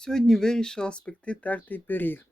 Сьогодні вирішила спекти тертий пиріг.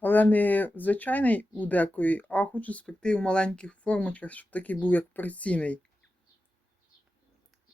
Але не звичайний у декої, а хочу спекти у маленьких формочках, щоб такий був як порційний.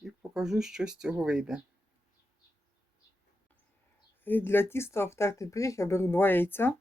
І покажу, що з цього вийде. І для тіста в тертий пиріг я беру два яйця.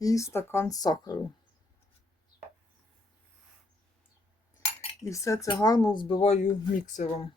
І стакан сахару. І все це гарно збиваю міксером.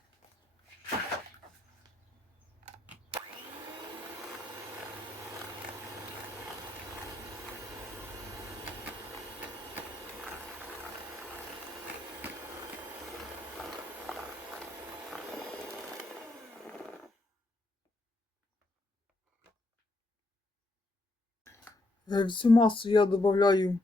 Е, В цю масу я додаю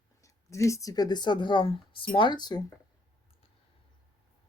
250 грам смальцю.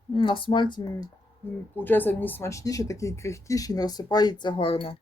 На смальці, виходить, мені смачніше, такий крихкіший, не розсипається гарно.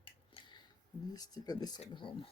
250 грам.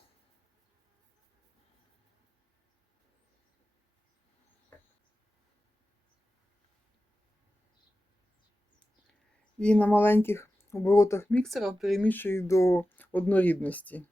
І на маленьких оборотах міксера перемішую до однорідності.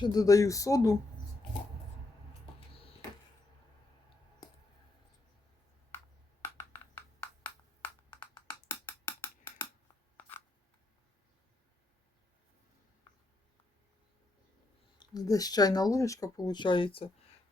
Ще додаю соду. Десь чайна ложечка виходить.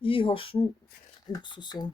І гашу уксусом.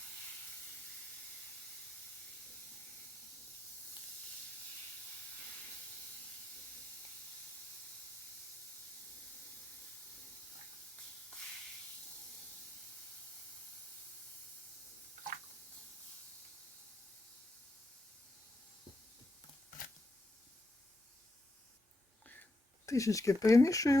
Трішечки перемішую.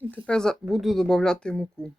І тепер буду додавати муку.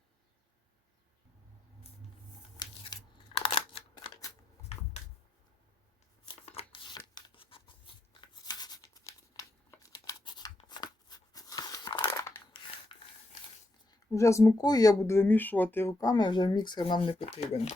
Вже з мукою я буду вимішувати руками, вже міксер нам не потрібен.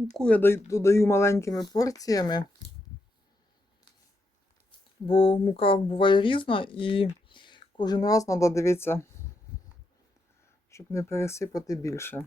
Муку я додаю маленькими порціями, бо мука буває різна і кожен раз треба дивитися, щоб не пересипати більше.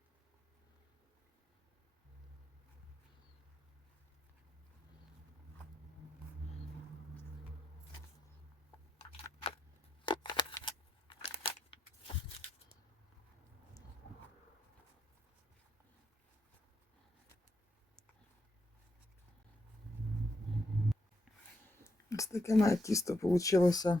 Ось таке моє тісто вийшло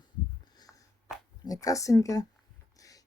м'якасеньке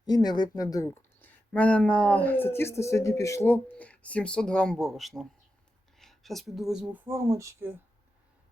і не липне до рук. У мене на це тісто сьогодні пішло 700 грам борошна. Зараз піду візьму формочки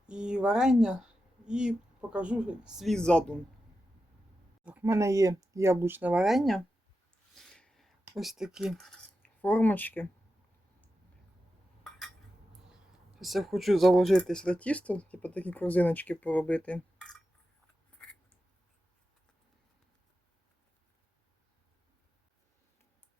і варення і покажу свій задум. Так, У мене є яблучне варення. Ось такі формочки. Зараз я хочу заложити сюди тісто, типу такі корзиночки поробити.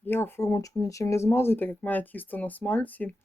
Я формочку нічим не змазую, так як має тісто на смальці.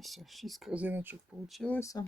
Ось, шість корзиночок вийшло.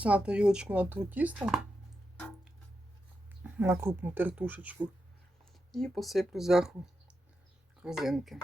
Зараз на тарілочку натру тісто на крупну тертушечку і посиплю зверху корзинки.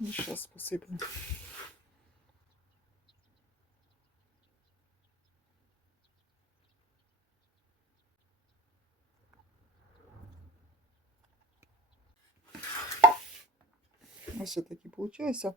І зараз посиплю. Ось такі вийшло.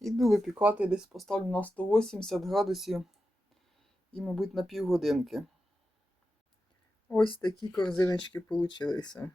Іду випікати, десь поставлю на 180 градусів і, мабуть, на півгодинки. Ось такі корзиночки получилися.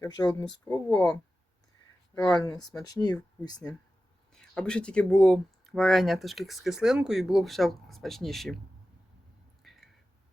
Я вже одну спробувала. Реально смачні і вкусні. Аби ще тільки було варення трошки з кислинкою, було б ще смачніші.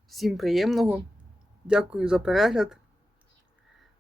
Всім приємного. Дякую за перегляд.